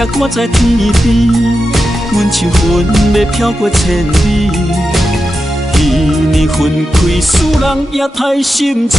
也挂在天边，阮像云要飘过千里。彼年分开，使人也太心碎。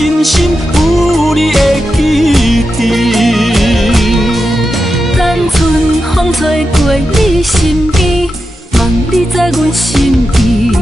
真心，有你的记忆。咱春风吹过你身边，望你知阮心意。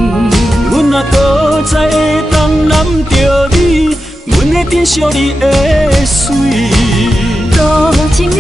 阮若，搁再会当揽着你？阮的珍惜你的美，多情的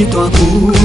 一段旧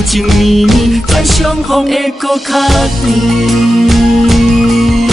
情绵绵，咱相逢的搁较甜。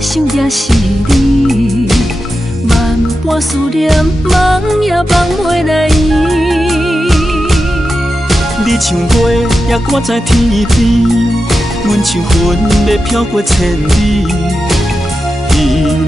想的是你，万般思念，梦也梦袂来。你像花也挂在天边，阮像云要飘过千里。一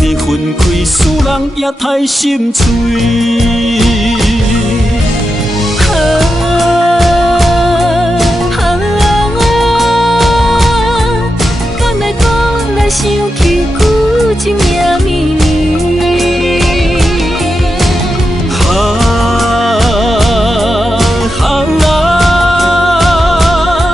年分开，使人也太心碎。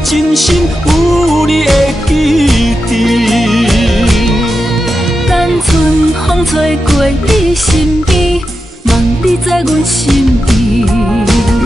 真心有你的记忆，单纯风吹过你身边，望你在阮心底。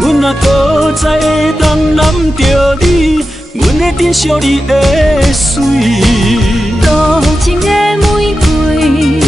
阮若，搁再会当揽着你，阮会珍惜你的水。多情的玫瑰，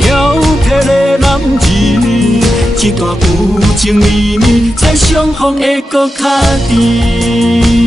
飘泊的男儿，一段有情绵绵，在相逢会搁较甜。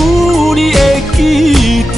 有你的记忆，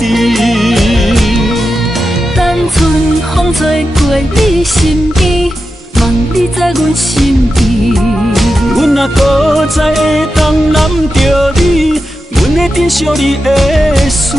单纯风吹过你身边，望你知阮心意。阮啊，搁再会当揽着你，阮会珍惜你的水。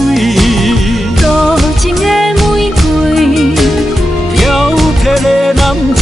多情的玫瑰，漂泊的男儿，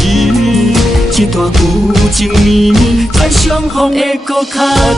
一段有情绵绵，再相逢会搁较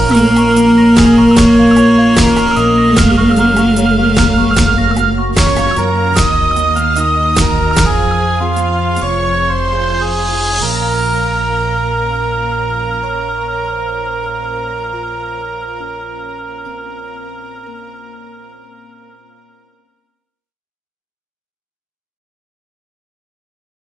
甜。Thank you.